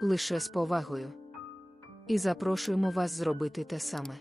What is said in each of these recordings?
лише з повагою. І запрошуємо вас зробити те саме.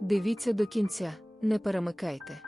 Дивіться до кінця, не перемикайте.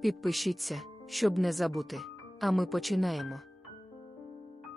Підпишіться, щоб не забути. А ми починаємо.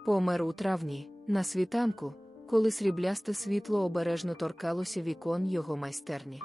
Помер у травні, на світанку, коли сріблясте світло обережно торкалося вікон його майстерні.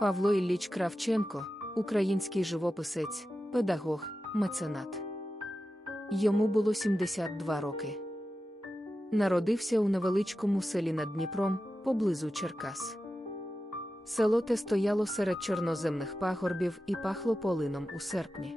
Павло Ілліч Кравченко, український живописець, педагог, меценат. Йому було 72 роки. Народився у невеличкому селі над Дніпром, поблизу Черкас. Село те стояло серед чорноземних пагорбів і пахло полином у серпні.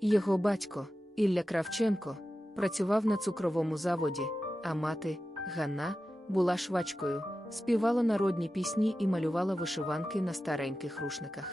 Його батько, Ілля Кравченко, працював на цукровому заводі, а мати, Ганна, була швачкою, співала народні пісні і малювала вишиванки на стареньких рушниках.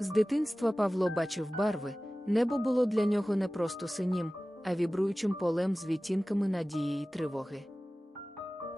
З дитинства Павло бачив барви, небо було для нього не просто синім, а вібруючим полем з відтінками надії й тривоги.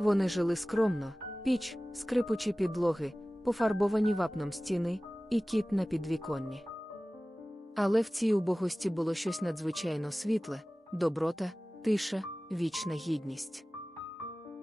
Вони жили скромно, піч, скрипучі підлоги, пофарбовані вапном стіни, і кіт на підвіконні. Але в цій убогості було щось надзвичайно світле, доброта, тиша, вічна гідність.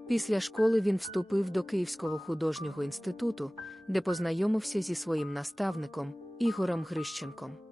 Після школи він вступив до Київського художнього інституту, де познайомився зі своїм наставником Ігорем Грищенком.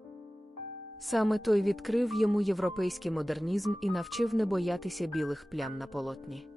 Саме той відкрив йому європейський модернізм і навчив не боятися білих плям на полотні.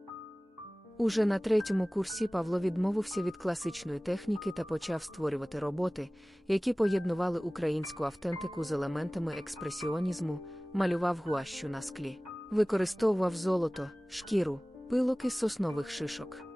Уже на третьому курсі Павло відмовився від класичної техніки та почав створювати роботи, які поєднували українську автентику з елементами експресіонізму, малював гуащу на склі, використовував золото, шкіру, пилок із соснових шишок.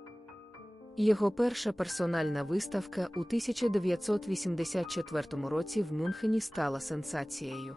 Його перша персональна виставка у 1984 році в Мюнхені стала сенсацією.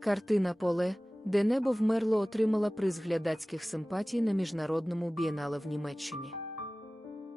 Картина Поле, де небо вмерло, отримала приз глядацьких симпатій на міжнародному бієнале в Німеччині.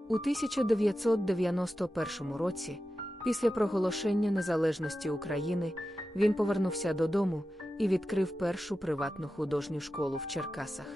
У 1991 році, після проголошення незалежності України, він повернувся додому і відкрив першу приватну художню школу в Черкасах.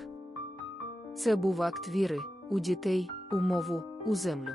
Це був акт віри у дітей, у мову, у землю.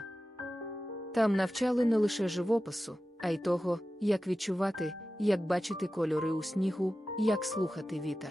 Там навчали не лише живопису, а й того, як відчувати, як бачити кольори у снігу, як слухати вітер.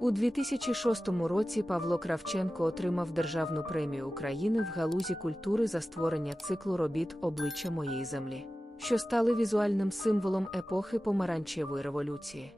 У 2006 році Павло Кравченко отримав Державну премію України в галузі культури за створення циклу робіт обличчя моєї землі, що стали візуальним символом епохи помаранчевої революції.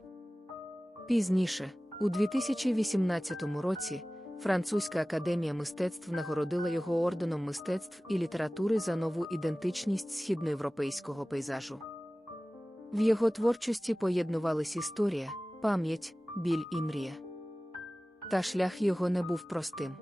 Пізніше, у 2018 році, Французька академія мистецтв нагородила його орденом мистецтв і літератури за нову ідентичність східноєвропейського пейзажу. В його творчості поєднувались історія, пам'ять, біль і мрія. Та шлях його не був простим.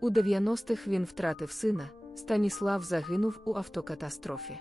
У 90-х він втратив сина, Станіслав загинув у автокатастрофі.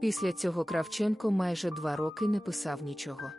Після цього Кравченко майже два роки не писав нічого.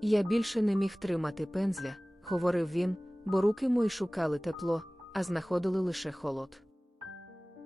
Я більше не міг тримати пензля, говорив він, бо руки мої шукали тепло, а знаходили лише холод.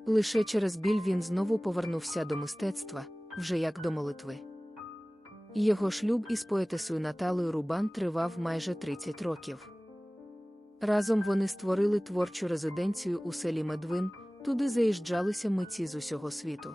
Лише через біль він знову повернувся до мистецтва, вже як до молитви. Його шлюб із поетесою Наталею Рубан тривав майже 30 років. Разом вони створили творчу резиденцію у селі Медвин, туди заїжджалися митці з усього світу.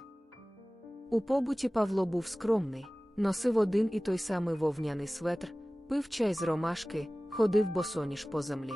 У побуті Павло був скромний, носив один і той самий вовняний светр, пив чай з ромашки, ходив босоніж по землі.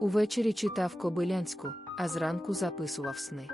Увечері читав Кобилянську, а зранку записував сни.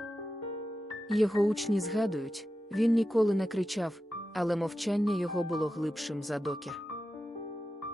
Його учні згадують, він ніколи не кричав, але мовчання його було глибшим за докір.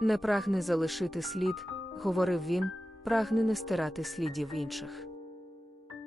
Не прагне залишити слід, говорив він, прагне не стирати слідів інших.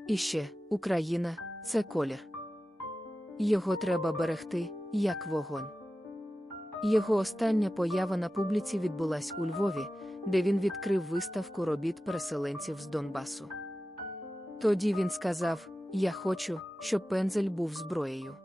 І ще Україна це колір. Його треба берегти, як вогонь. Його остання поява на публіці відбулась у Львові, де він відкрив виставку робіт переселенців з Донбасу. Тоді він сказав: Я хочу, щоб пензель був зброєю.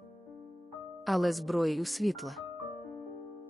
Але зброєю світла.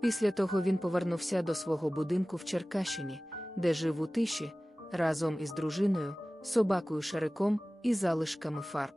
Після того він повернувся до свого будинку в Черкащині, де жив у тиші, разом із дружиною, собакою Шариком і залишками фарб.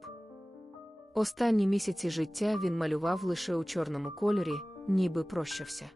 Останні місяці життя він малював лише у чорному кольорі, ніби прощався.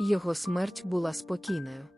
Його смерть була спокійною.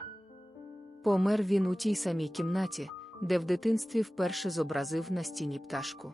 Помер він у тій самій кімнаті, де в дитинстві вперше зобразив на стіні пташку.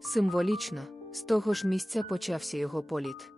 Символічно, з того ж місця почався його політ.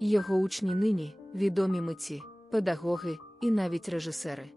Його учні нині відомі митці, педагоги і навіть режисери.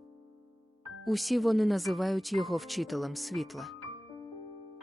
Усі вони називають його вчителем світла.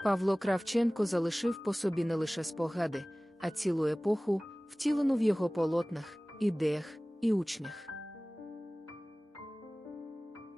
Павло Кравченко залишив по собі не лише спогади, а цілу епоху, втілену в його полотнах, ідеях і учнях.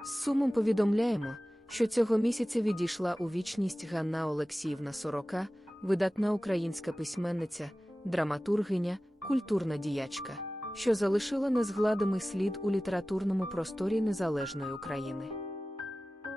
З сумом повідомляємо, що цього місяця відійшла у вічність Ганна Олексіївна Сорока, видатна українська письменниця, драматургиня, культурна діячка, що залишила незгладимий слід у літературному просторі незалежної України.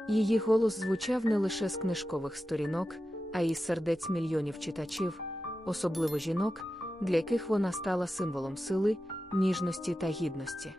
Її голос звучав не лише з книжкових сторінок, а й з сердець мільйонів читачів, особливо жінок, для яких вона стала символом сили, ніжності та гідності.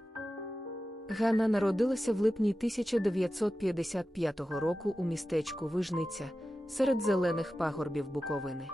Ганна народилася в липні 1955 року у містечку Вижниця серед зелених пагорбів Буковини.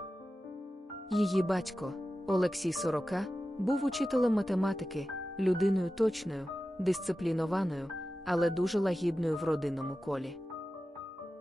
Її батько, Олексій Сорока, був учителем математики, людиною точною, дисциплінованою, але дуже лагідною в родинному колі.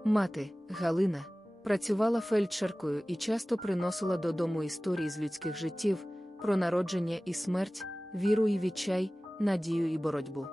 Мати, Галина, працювала фельдшеркою і часто приносила додому історії з людських життів про народження і смерть, віру і відчай, надію і боротьбу.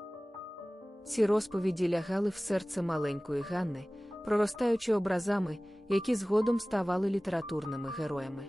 Ці розповіді лягали в серце маленької Ганни, проростаючи образами, які згодом ставали літературними героями.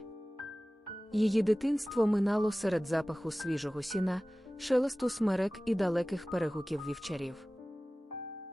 Її дитинство минало серед запаху свіжого сіна, шелесту смерек і далеких перегуків вівчарів.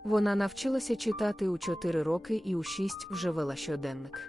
Вона навчилася читати у 4 роки і у 6 вже вела щоденник.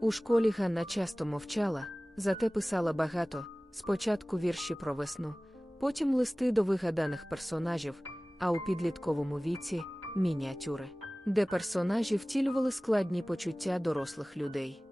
У школі Ганна часто мовчала, зате писала багато, спочатку вірші про весну, потім листи до вигаданих персонажів, а у підлітковому віці мініатюри, де персонажі втілювали складні почуття дорослих людей.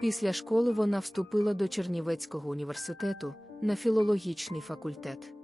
Після школи вона вступила до Чернівецького університету на філологічний факультет.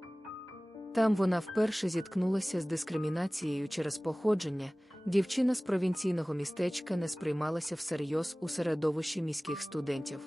Там вона вперше зіткнулася з дискримінацією через походження, дівчина з провінційного містечка не сприймалася всерйоз у середовищі міських студентів.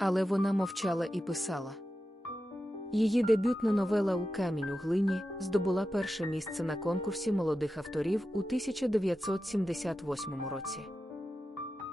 Але вона мовчала і писала. Її дебютна новела у камінь у глині здобула перше місце на конкурсі молодих авторів у 1978 році.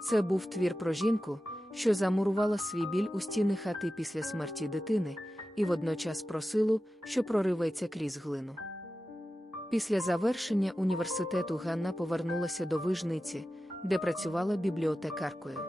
Це був твір про жінку, що замурувала свій біль у стіни хати після смерті дитини, і водночас про силу, що проривається крізь глину. Після завершення університету Ганна повернулася до вижниці, де працювала бібліотекаркою.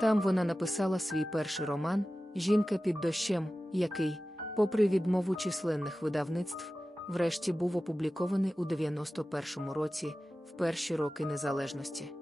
Там вона написала свій перший роман Жінка під дощем, який, попри відмову численних видавництв, врешті був опублікований у 91-му році, в перші роки незалежності.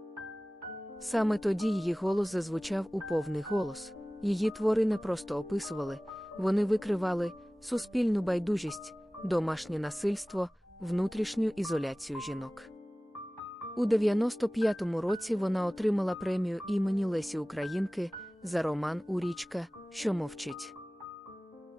Саме тоді її голос зазвучав у повний голос, її твори не просто описували, вони викривали суспільну байдужість, домашнє насильство, внутрішню ізоляцію жінок. У 95-му році вона отримала премію імені Лесі Українки за роман Урічка, що мовчить.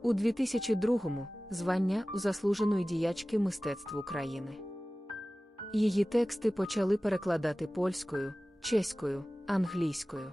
У 2002-му звання у заслуженої діячки мистецтв України. Її тексти почали перекладати польською, чеською, англійською.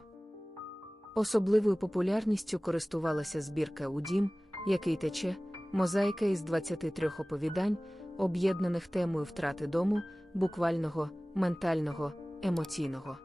Особливою популярністю користувалася збірка у дім, який тече, мозаїка із 23 оповідань, об'єднаних темою втрати дому, буквального, ментального, емоційного.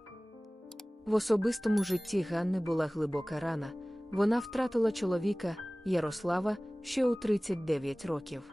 В особистому житті Ганни була глибока рана, вона втратила чоловіка Ярослава ще у 39 років.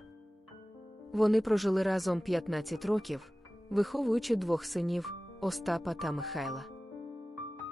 Вони прожили разом 15 років, виховуючи двох синів Остапа та Михайла.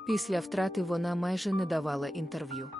Після втрати вона майже не давала інтерв'ю.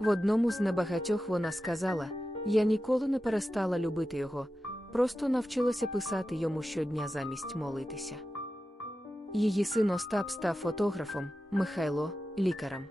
В одному з небагатьох вона сказала: Я ніколи не перестала любити його, просто навчилася писати йому щодня замість молитися. Її син Остап став фотографом, Михайло лікарем.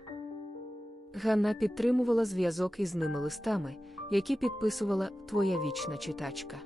Ганна підтримувала зв'язок із ними листами, які підписувала Твоя вічна читачка.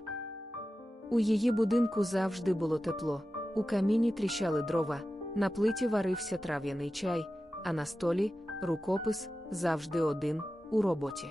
У її будинку завжди було тепло, у каміні тріщали дрова, на плиті варився трав'яний чай, а на столі рукопис завжди один у роботі.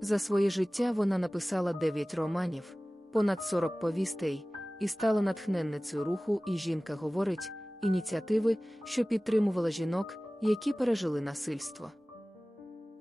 За своє життя вона написала дев'ять романів, понад 40 повістей, і стала натхненницею руху, і жінка говорить ініціативи, що підтримувала жінок, які пережили насильство.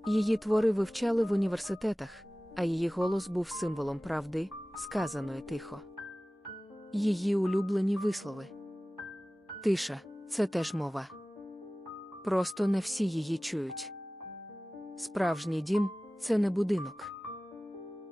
Її твори вивчали в університетах, а її голос був символом правди, сказаної тихо. Її улюблені вислови. Тиша це теж мова. Просто не всі її чують. Справжній дім це не будинок.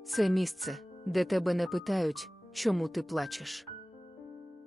Це місце, де тебе не питають, чому ти плачеш.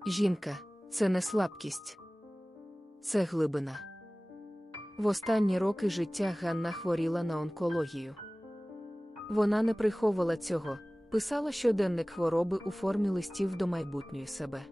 Жінка це не слабкість, це глибина. В останні роки життя Ганна хворіла на онкологію. Вона не приховувала цього, писала щоденник хвороби у формі листів до майбутньої себе.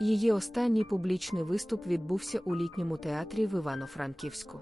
Її останній публічний виступ відбувся у літньому театрі в Івано-Франківську.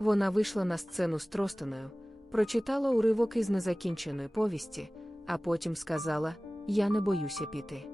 Вона вийшла на сцену з Тростаною, прочитала уривок із незакінченої повісті, а потім сказала: Я не боюся піти.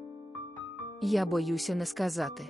Я боюся не сказати.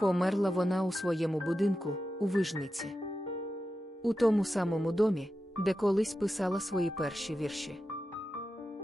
Померла вона у своєму будинку, у вижниці. У тому самому домі, де колись писала свої перші вірші.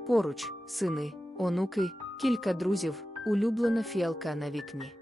Поруч, сини, онуки, кілька друзів, улюблена фіалка на вікні.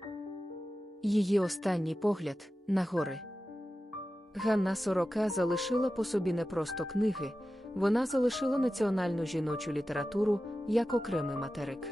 Її останній погляд на гори. Ганна Сорока залишила по собі не просто книги, вона залишила національну жіночу літературу як окремий материк.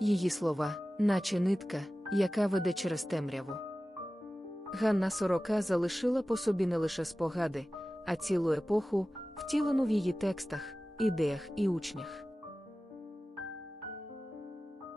Її слова, наче нитка, яка веде через темряву. Ганна Сорока залишила по собі не лише спогади, а цілу епоху, втілену в її текстах, ідеях і учнях.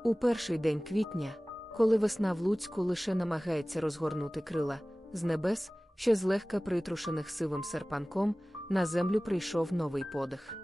У перший день квітня, коли весна в Луцьку лише намагається розгорнути крила, з небес, ще злегка притрушених сивим серпанком, на землю прийшов новий подих.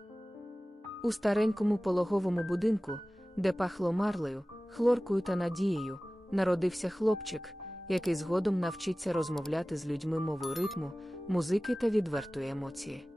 У старенькому пологовому будинку, де пахло марлею, хлоркою та надією, народився хлопчик, який згодом навчиться розмовляти з людьми мовою ритму, музики та відвертої емоції.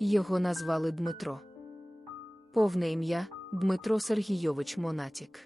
Його назвали Дмитро. Повне ім'я Дмитро Сергійович Монатік.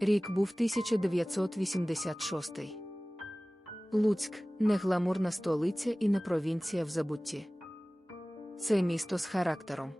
Рік був 1986. Луцьк не гламурна столиця і не провінція в забутті. Це місто з характером.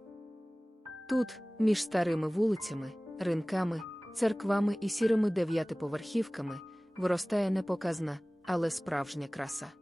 Тут, між старими вулицями, ринками, церквами і сірими дев'ятиповерхівками, виростає непоказна, але справжня краса.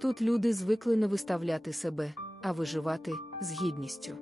Тут люди звикли не виставляти себе, а виживати з гідністю.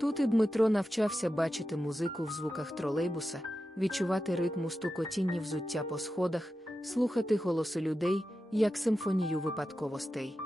Тут і Дмитро навчався бачити музику в звуках тролейбуса, відчувати ритм у стукотінні взуття по сходах, слухати голоси людей, як симфонію випадковостей.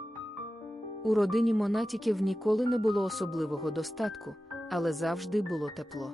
У родині монатіків ніколи не було особливого достатку, але завжди було тепло.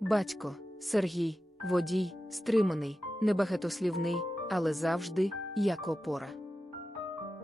Батько Сергій, водій, стриманий, небагатослівний, але завжди як опора.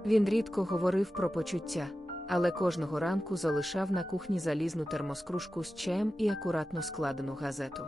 Він рідко говорив про почуття, але кожного ранку залишав на кухні залізну термоскружку з чаєм і акуратно складену газету.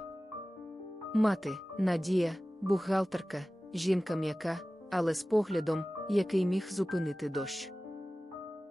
Мати, Надія, бухгалтерка, жінка м'яка, але з поглядом, який міг зупинити дощ.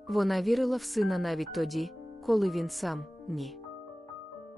Вона вірила в сина навіть тоді, коли він сам ні.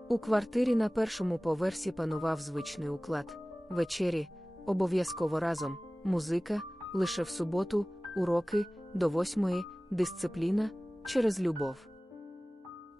У квартирі на першому поверсі панував звичний уклад вечері, обов'язково разом, музика, лише в суботу, уроки, до восьмої, дисципліна через любов.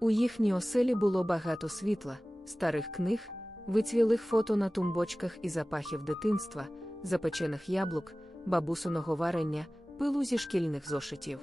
У їхній оселі було багато світла, старих книг, вицвілих фото на тумбочках і запахів дитинства, запечених яблук, бабусиного варення, пилу зі шкільних зошитів.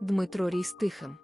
Дмитро ріс тихим,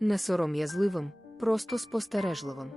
несором'язливим, просто спостережливим.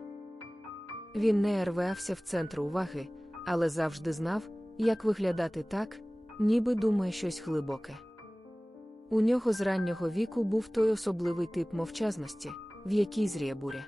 Він не рвався в центр уваги, але завжди знав, як виглядати так, ніби думає щось глибоке. У нього з раннього віку був той особливий тип мовчазності, в якій зріє буря.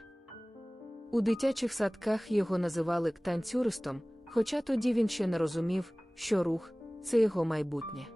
У дитячих садках його називали танцюристом, хоча тоді він ще не розумів, що рух це його майбутнє.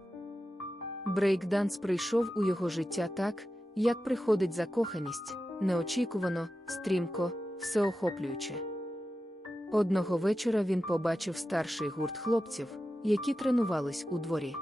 Брейкданс прийшов у його життя так, як приходить закоханість, неочікувано, стрімко, всеохоплююче. Одного вечора він побачив старший гурт хлопців, які тренувались у дворі.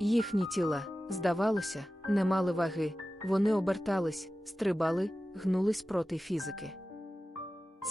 Їхні тіла, здавалося, не мали ваги, вони обертались, стрибали, гнулись проти фізики.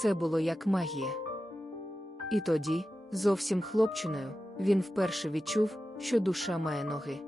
Це було як магія. І тоді, зовсім хлопчиною, він вперше відчув, що душа має ноги.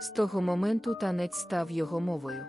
З того моменту танець став його мовою.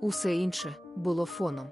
Усе інше було фоном.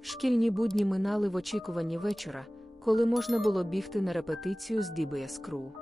Шкільні будні минали в очікуванні вечора, коли можна було бігти на репетицію з DBS Crew.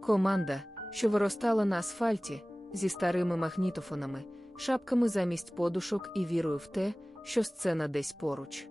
Команда, що виростала на асфальті, зі старими магнітофонами, шапками замість подушок і вірою в те, що сцена десь поруч.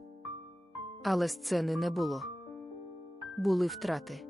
Але сцени не було. Були втрати.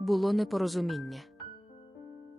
Було непорозуміння.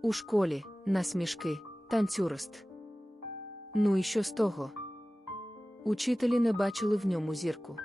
У школі насмішки, танцюрист. Ну і що з того? Учителі не бачили в ньому зірку.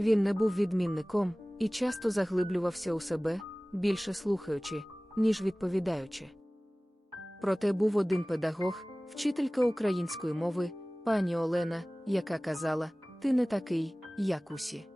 Він не був відмінником і часто заглиблювався у себе, більше слухаючи, ніж відповідаючи. Проте був один педагог, вчителька української мови, пані Олена, яка казала: Ти не такий, як усі.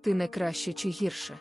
Ти не краще чи гірше.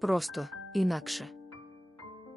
Просто інакше.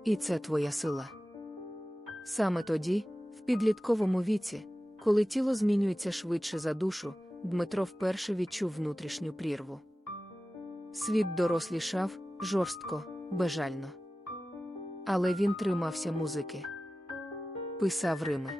І це твоя сила. Саме тоді, в підлітковому віці, коли тіло змінюється швидше за душу, Дмитро вперше відчув внутрішню прірву. Світ дорослішав жорстко, безжально. Але він тримався музики. Писав Рими.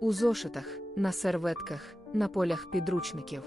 У зошитах, на серветках, на полях підручників.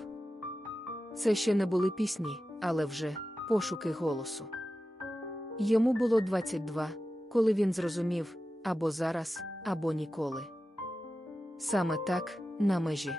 Це ще не були пісні, але вже пошуки голосу. Йому було 22, коли він зрозумів або зараз, або ніколи. Саме так, на межі.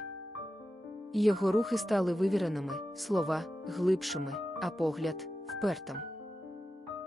Його рухи стали вивіреними, слова глибшими, а погляд впертим.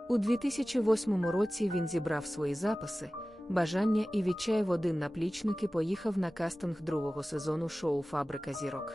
У 2008 році він зібрав свої записи, бажання і відчай в один наплічник і поїхав на кастинг другого сезону шоу Фабрика зірок.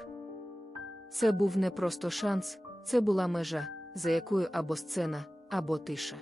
Це був не просто шанс, це була межа, за якою або сцена, або тиша.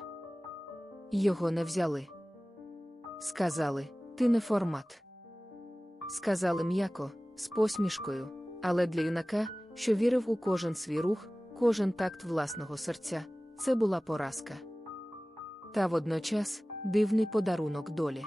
Його не взяли. Сказали, ти не формат. Сказали м'яко, з посмішкою, але для юнака, що вірив у кожен свій рух, кожен такт власного серця, це була поразка. Та водночас дивний подарунок долі.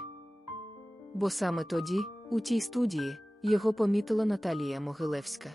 Бо саме тоді, у тій студії, його помітила Наталія Могилевська.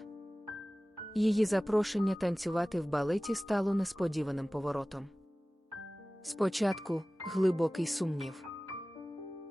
Її запрошення танцювати в балеті стало несподіваним поворотом. Спочатку глибокий сумнів.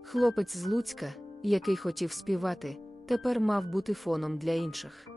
Хлопець з Луцька, який хотів співати, тепер мав бути фоном для інших.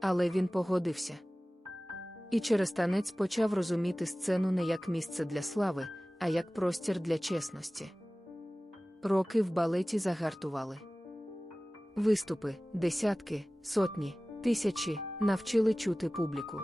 Але він погодився. І через танець почав розуміти сцену не як місце для слави, а як простір для чесності. Роки в балеті загартували. Виступи, десятки, сотні, тисячі навчили чути публіку.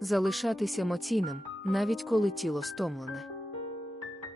Залишатись емоційним, навіть коли тіло стомлене.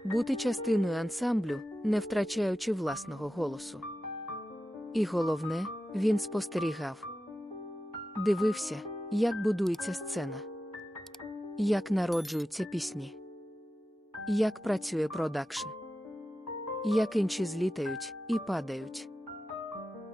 Бути частиною ансамблю, не втрачаючи власного голосу. І головне, він спостерігав. Дивився, як будується сцена, як народжуються пісні, як працює продакшн, як інші злітають і падають.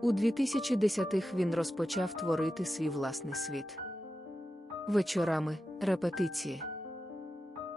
У 2010-х він розпочав творити свій власний світ. Вечорами репетиції,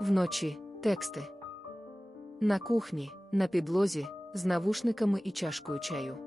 вночі тексти. На кухні, на підлозі, з навушниками і чашкою чаю.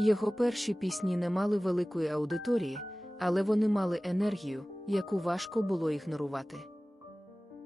Його перші пісні не мали великої аудиторії, але вони мали енергію, яку важко було ігнорувати.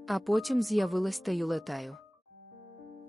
А потім з'явилась та юлетаю.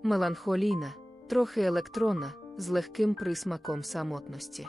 Меланхолійна, трохи електронна, з легким присмаком самотності.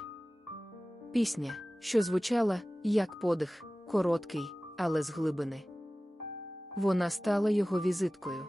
Пісня, що звучала, як подих, короткий, але з глибини. Вона стала його візиткою.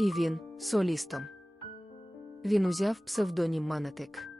І він солістом. Він узяв псевдонім Манетик.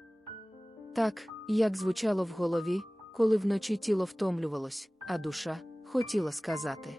Так, як звучало в голові, коли вночі тіло втомлювалось, а душа хотіла сказати.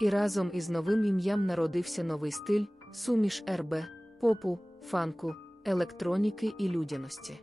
І разом із новим ім'ям народився новий стиль, суміш РБ, попу, фанку, електроніки і людяності.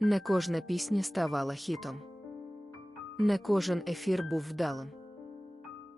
Не кожна пісня ставала хітом. Не кожен ефір був вдалим.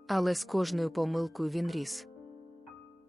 Але з кожною помилкою він ріс.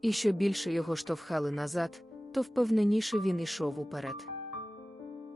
І що більше його штовхали назад, то впевненіше він ішов уперед.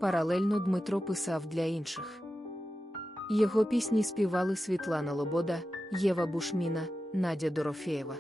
Паралельно Дмитро писав для інших. Його пісні співали Світлана Лобода, Єва Бушміна, Надя Дорофєєва.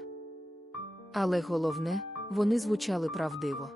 Але головне, вони звучали правдиво.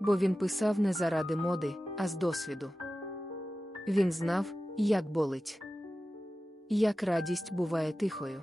Бо він писав не заради моди, а з досвіду. Він знав, як болить, як радість буває тихою,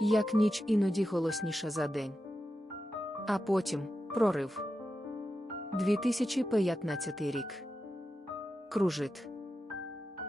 як ніч іноді голосніша за день. А потім прорив. 2015 рік. Кружит.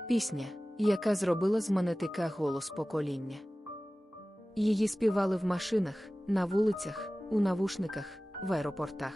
Пісня, яка зробила з монетика голос покоління. Її співали в машинах, на вулицях, у навушниках, в аеропортах.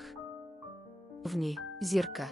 В ній зірка.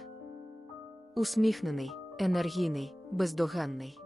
Усміхнений, енергійний, бездоганний.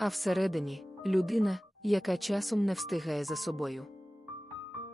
А всередині людина, яка часом не встигає за собою.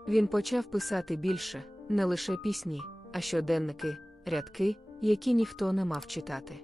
Він почав писати більше, не лише пісні, а щоденники, рядки, які ніхто не мав читати.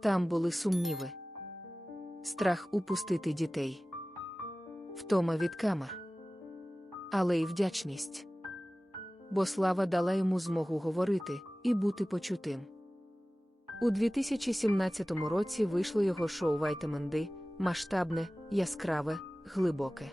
Там були сумніви, страх упустити дітей, втома від камер, але й вдячність. Бо слава дала йому змогу говорити і бути почутим. У 2017 році вийшло його шоу Вайтамин Д, масштабне, яскраве, глибоке.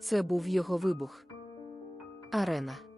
Це був його вибух. Арена.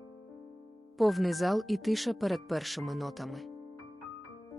Повний зал і тиша перед першими нотами.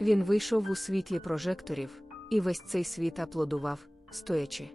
Він вийшов у світлі прожекторів, і весь цей світ аплодував, стоячи.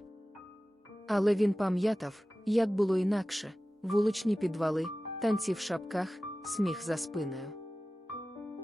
Але він пам'ятав, як було інакше вуличні підвали, танці в шапках, сміх за спиною.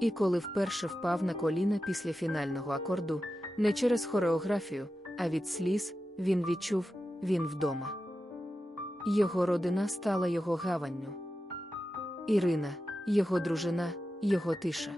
І коли вперше впав на коліна після фінального акорду, не через хореографію, а від сліз, він відчув він вдома. Його родина стала його гаванню. Ірина, його дружина, його тиша.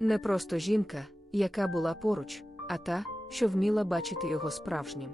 Не просто жінка, яка була поруч, а та, що вміла бачити його справжнім.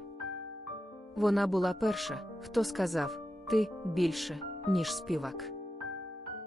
Вона була перша, хто сказав Ти більше, ніж співак.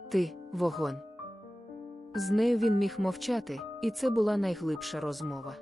Ти вогонь. З нею він міг мовчати, і це була найглибша розмова.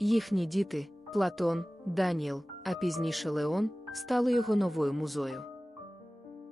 Їхні діти, Платон, Даніел, а пізніше Леон, стали його новою музою.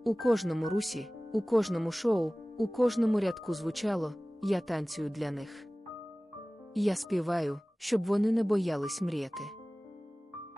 У кожному русі, у кожному шоу, у кожному рядку звучало Я танцюю для них. Я співаю, щоб вони не боялись мріяти.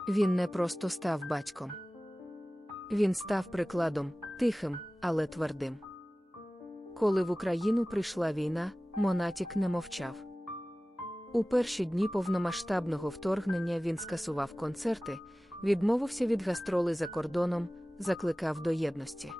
Він не просто став батьком. Він став прикладом, тихим, але твердим. Коли в Україну прийшла війна, Монатік не мовчав. У перші дні повномасштабного вторгнення він скасував концерти, відмовився від гастроли за кордоном, закликав до єдності.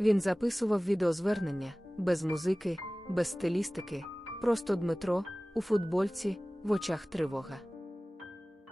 Він записував відеозвернення без музики, без стилістики, просто Дмитро, у футбольці, в очах тривога.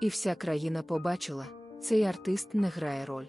І вся країна побачила, цей артист не грає роль.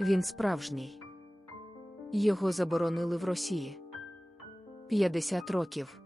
Він справжній. Його заборонили в Росії 50 років.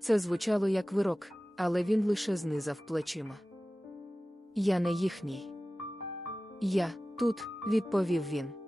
Це звучало як вирок, але він лише знизав плечима. Я не їхній. Я тут, відповів він.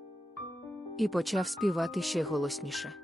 І почав співати ще голосніше.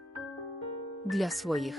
Для своїх,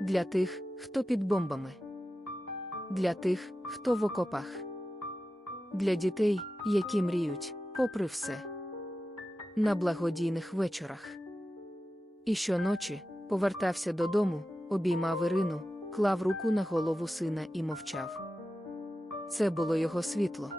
для тих, хто під бомбами, для тих, хто в окопах, для дітей, які мріють, попри все, на благодійних вечорах. І щоночі повертався додому, обіймав Ірину, клав руку на голову сина і мовчав. Це було його світло.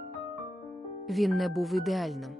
Він не був ідеальним.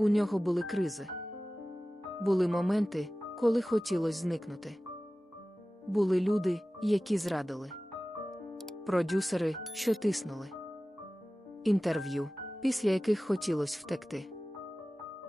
У нього були кризи. Були моменти, коли хотілося зникнути. Були люди, які зрадили, продюсери, що тиснули, інтерв'ю, після яких хотілося втекти.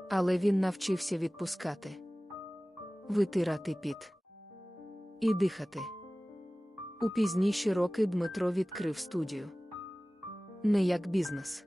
Але він навчився відпускати, витирати піт і дихати. У пізніші роки Дмитро відкрив студію. Не як бізнес,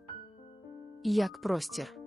як простір.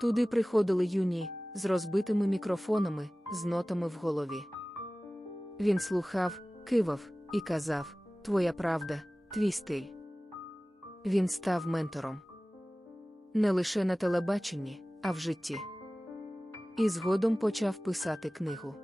Туди приходили юні з розбитими мікрофонами, з нотами в голові. Він слухав, кивав і казав: Твоя правда, твій стиль. Він став ментором не лише на телебаченні, а в житті. І згодом почав писати книгу.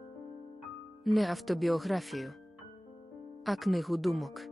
Не автобіографію, а книгу думок.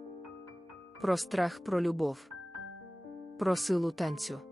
Про страх, про любов, про силу танцю.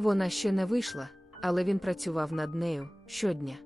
Вона ще не вийшла, але він працював над нею щодня.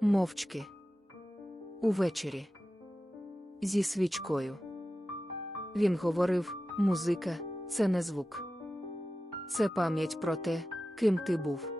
Мовчки. Увечері. Зі свічкою. Він говорив: музика це не звук. Це пам'ять про те, ким ти був.